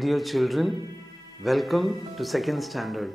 Dear children, welcome to second standard.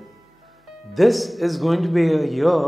This is going to be a year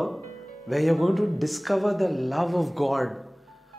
where you're going to discover the love of God,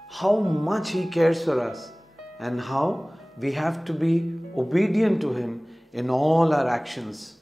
how much He cares for us, and how we have to be obedient to Him in all our actions.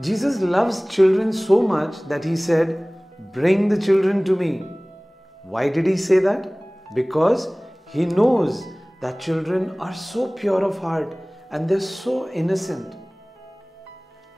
Jesus loves children so much that He said, Bring the children to me. Why did He say that? Because He knows that children are so pure of heart and they're so innocent.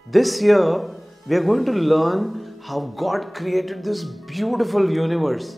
This year, we are going to learn how God created this beautiful universe.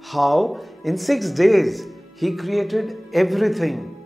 How in six days He created everything.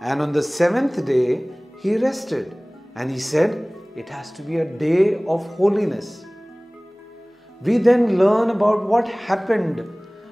And on the seventh day, He rested. And He said, It has to be a day of holiness. We then learn about what happened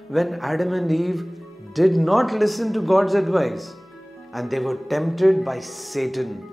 when Adam and Eve did not listen to God's advice and they were tempted by Satan.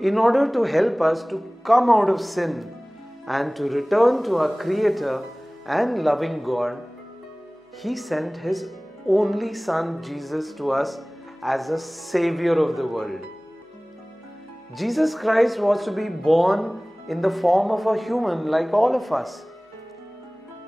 In order to help us to come out of sin and to return to our Creator and loving God, He sent His only Son Jesus to us as a Savior of the world. Jesus Christ was to be born in the form of a human like all of us.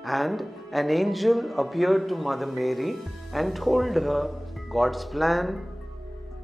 And an angel appeared to Mother Mary and told her God's plan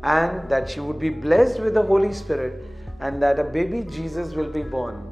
and that she would be blessed with the Holy Spirit and that a baby Jesus will be born.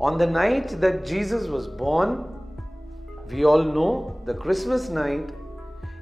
On the night that Jesus was born, we all know the Christmas night,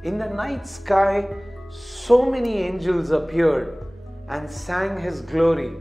in the night sky, so many angels appeared and sang His glory.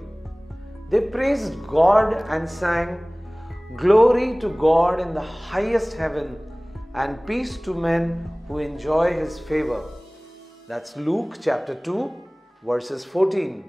They praised God and sang, Glory to God in the highest heaven and peace to men who enjoy His favor. That's Luke chapter 2, verses 14.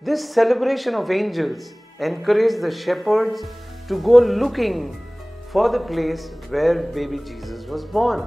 This celebration of angels encouraged the shepherds to go looking for the place where baby Jesus was born.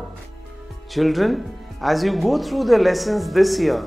Children, as you go through the lessons this year,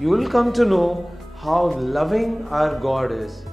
you will come to know how loving our God is.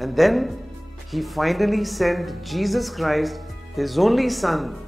And then He finally sent Jesus Christ, His only Son,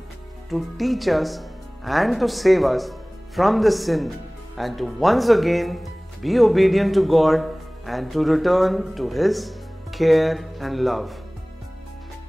to teach us and to save us from the sin and to once again be obedient to God and to return to His care and love.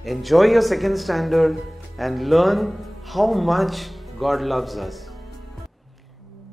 Enjoy your second standard and learn how much God loves us.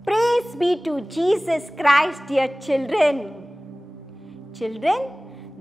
Praise be to Jesus Christ, dear children. Children,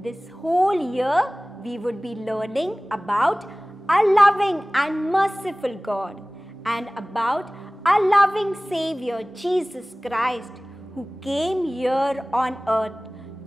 this whole year we would be learning about a loving and merciful God and about a loving Savior, Jesus Christ, who came here on earth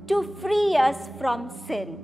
to free us from sin.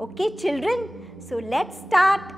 Okay, children, so let's start.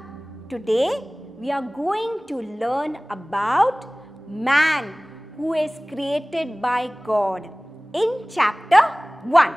Today, we are going to learn about man who is created by God in chapter 1.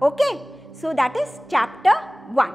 Okay, so that is chapter 1.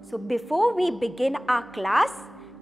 So, before we begin our class,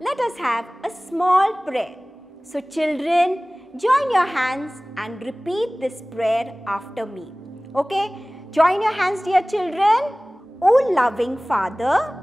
let us have a small prayer. So, children, join your hands and repeat this prayer after me. Okay, join your hands, dear children. O loving Father,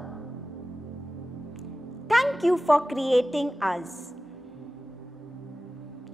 thank you for creating us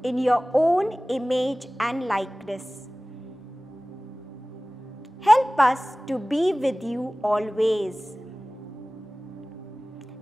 in your own image and likeness. Help us to be with you always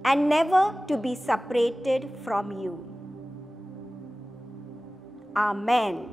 and never to be separated from you. Amen.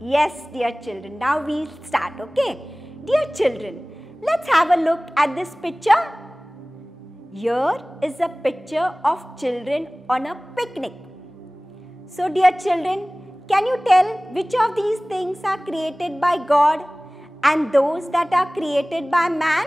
Yes, dear children. Now we'll start, okay? Dear children, let's have a look at this picture. Here is a picture of children on a picnic. So, dear children, can you tell which of these things are created by God and those that are created by man?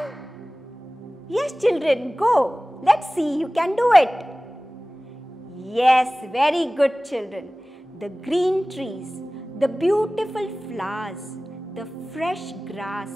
Yes, children, go. Let's see, you can do it. Yes, very good, children. The green trees, the beautiful flowers, the fresh grass,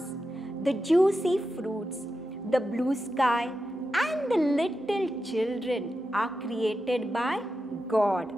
the juicy fruits, the blue sky, and the little children are created by God.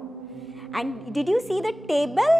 And did you see the table?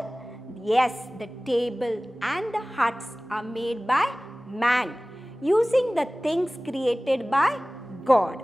Yes, the table and the huts are made by man using the things created by God.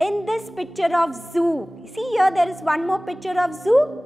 In this picture of zoo, see here there is one more picture of zoo.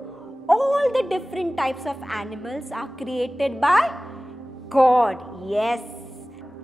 All the different types of animals are created by God. Yes.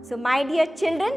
So, my dear children,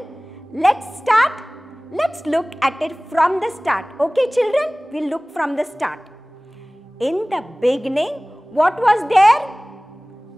let's start. Let's look at it from the start. Okay, children? We'll look from the start. In the beginning, what was there?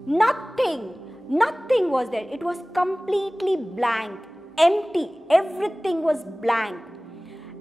Nothing. Nothing was there. It was completely blank, empty. Everything was blank.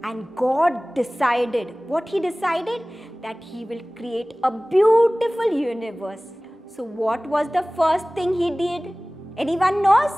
And God decided, what He decided? That He will create a beautiful universe. So, what was the first thing He did? Anyone knows?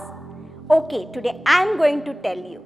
Okay, today I am going to tell you.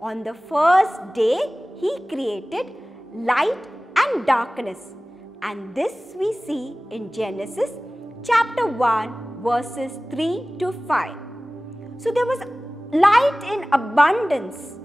On the first day, He created light and darkness. And this we see in Genesis chapter 1, verses 3 to 5. So, there was light in abundance.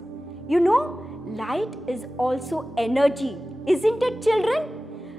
You know, light is also energy, isn't it, children?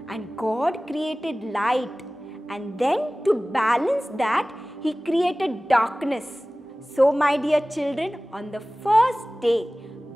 And God created light, and then to balance that, He created darkness. So, my dear children, on the first day,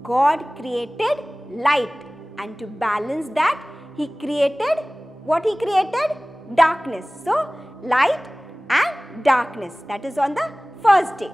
God created light, and to balance that, He created what He created? Darkness. So, light and darkness. That is on the first day.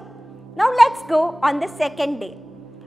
Now, let's go on the second day.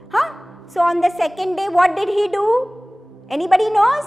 Huh? So on the second day, what did he do? Anybody knows?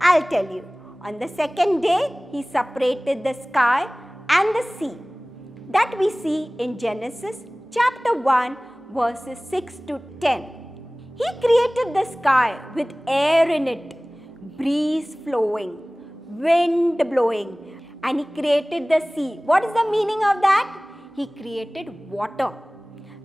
I'll tell you. On the second day, he separated the sky and the sea. That we see in Genesis chapter 1 verses 6 to 10. He created the sky with air in it, breeze flowing, wind blowing, and he created the sea. What is the meaning of that? He created water.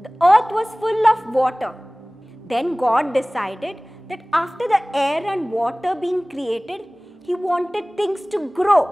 The earth was full of water then God decided that after the air and water being created, he wanted things to grow.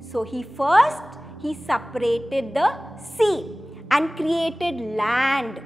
So he first he separated the sea and created land.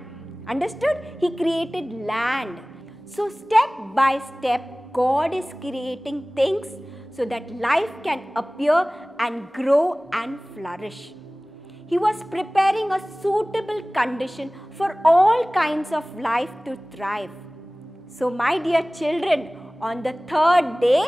Understood? He created land. So step by step God is creating things so that life can appear and grow and flourish. He was preparing a suitable condition for all kinds of life to thrive. So, my dear children, on the third day,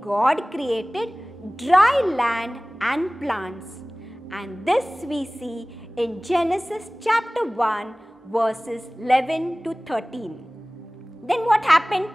God created dry land and plants. And this we see in Genesis chapter 1, verses 11 to 13. Then what happened?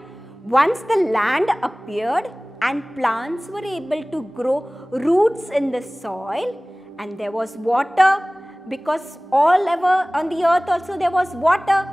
Once the land appeared and plants were able to grow roots in the soil, and there was water because all over on the earth also there was water.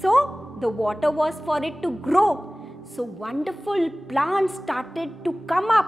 So the water was for it to grow. So wonderful plants started to come up.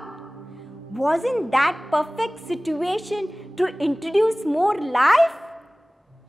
Wasn't that perfect situation to introduce more life?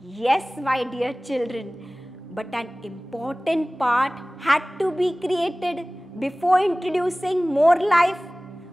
Yes, my dear children. But an important part had to be created before introducing more life.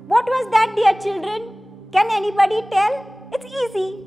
What was that, dear children? Can anybody tell? It's easy.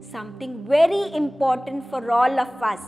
Something very important for all of us.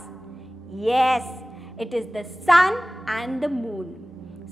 Yes, it is the sun and the moon.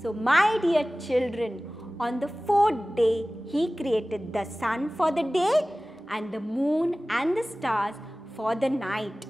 So, my dear children, on the fourth day, He created the sun for the day and the moon and the stars for the night.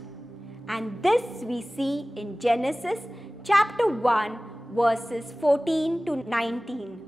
And this we see in Genesis chapter 1, verses 14 to 19.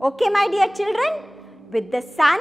Okay, my dear children, with the sun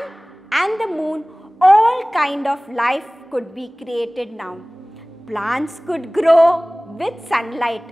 and the moon all kind of life could be created now. Plants could grow with sunlight.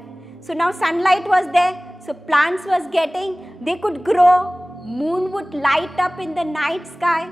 So now sunlight was there. So plants was getting, they could grow. Moon would light up in the night sky.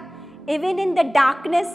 Even in the darkness,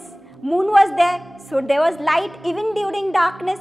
moon was there. So there was light even during darkness.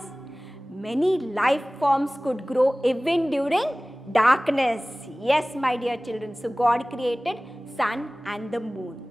Many life forms could grow even during darkness. Yes, my dear children. So God created sun and the moon.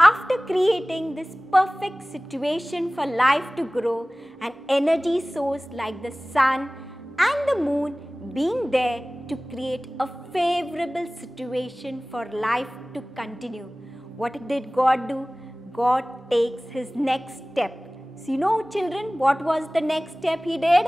After creating this perfect situation for life to grow, an energy source like the sun and the moon being there to create a favorable situation for life to continue. What did God do? God takes his next step. So, you know, children, what was the next step he did?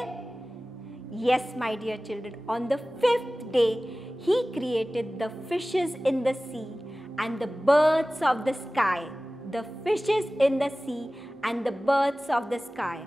Yes, my dear children, on the fifth day, he created the fishes in the sea and the birds of the sky, the fishes in the sea and the birds of the sky.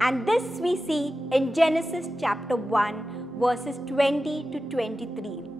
And this we see in Genesis chapter 1 verses 20 to 23.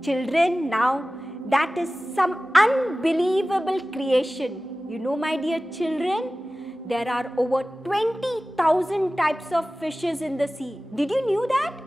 Children, now that is some unbelievable creation. You know, my dear children, there are over 20,000 types of fishes in the sea. Did you knew that?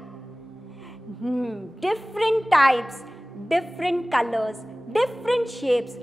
Hmm, different types, different colors, different shapes.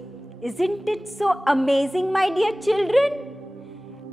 Isn't it so amazing, my dear children?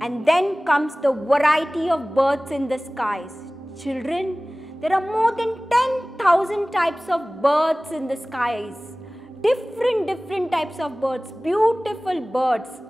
And then comes the variety of birds in the skies. Children, there are more than 10,000 types of birds in the skies. Different, different types of birds, beautiful birds.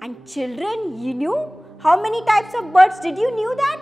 And children, you knew how many types of birds did you knew that?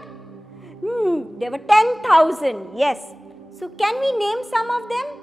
Hmm, there were 10,000, yes. So can we name some of them?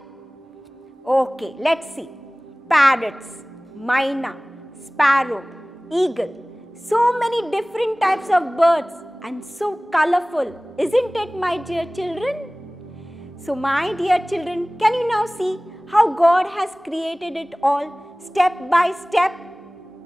Okay, let's see. Parrots, myna, sparrow, eagle. So many different types of birds and so colorful. Isn't it my dear children? So my dear children, can you now see how God has created it all step by step?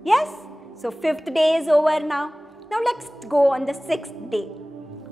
Yes? So fifth day is over now. Now let's go on the sixth day.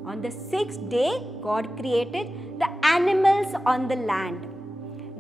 On the sixth day, God created the animals on the land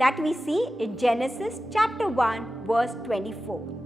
that we see in Genesis chapter 1 verse 24.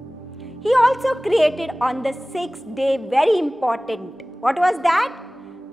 He also created on the sixth day very important. What was that?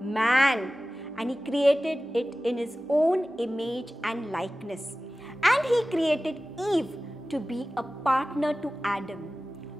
Man. And he created it in his own image and likeness. And he created Eve to be a partner to Adam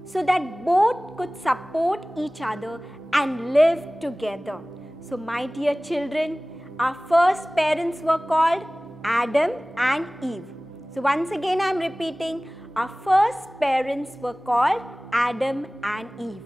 so that both could support each other and live together. So my dear children, our first parents were called Adam and Eve. So once again I am repeating, our first parents were called Adam and Eve.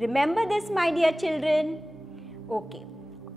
Remember this my dear children? Okay.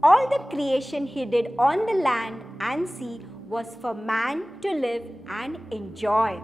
All the creation he did on the land and sea was for man to live and enjoy.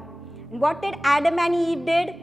And what did Adam and Eve did?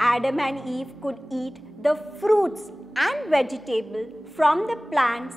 Adam and Eve could eat the fruits and vegetable from the plants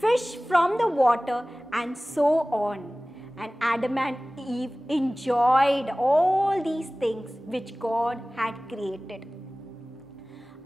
fish from the water and so on. And Adam and Eve enjoyed all these things which God had created.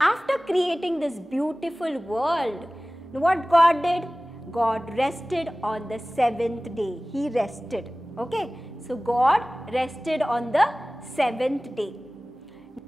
After creating this beautiful world, what God did? God rested on the seventh day. He rested. Okay. So God rested on the seventh day.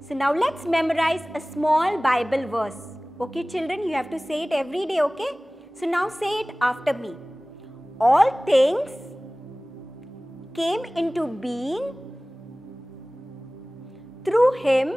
So now let's memorize a small Bible verse. Okay children, you have to say it every day, okay? So now say it after me. All things came into being through him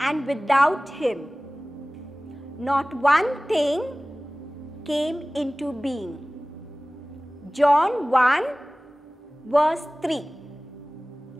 and without him. Not one thing came into being. John 1 verse 3.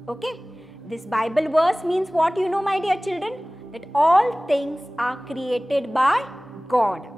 Okay. This Bible verse means what you know my dear children? That all things are created by God.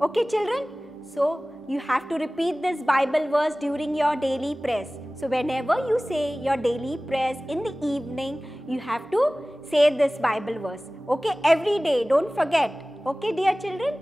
Okay children? So you have to repeat this Bible verse during your daily prayers. So whenever you say your daily prayers in the evening, you have to say this Bible verse. Okay, every day, don't forget. Okay, dear children?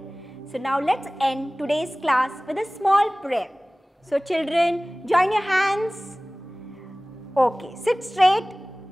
So now let's end today's class with a small prayer. So children, join your hands. Okay, sit straight,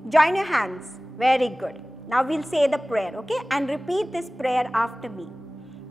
join your hands. Very good. Now we'll say the prayer, okay? And repeat this prayer after me.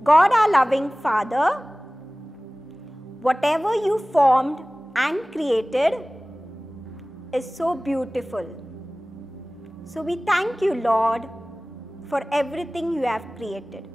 God our loving Father, whatever you formed and created is so beautiful. So we thank you, Lord, for everything you have created.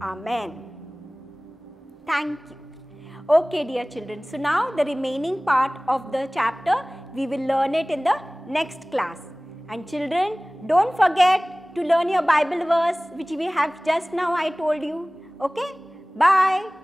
Amen. Thank you. Okay, dear children. So now the remaining part of the chapter, we will learn it in the next class. And children, don't forget to learn your Bible verse which we have just now I told you. Okay? Bye.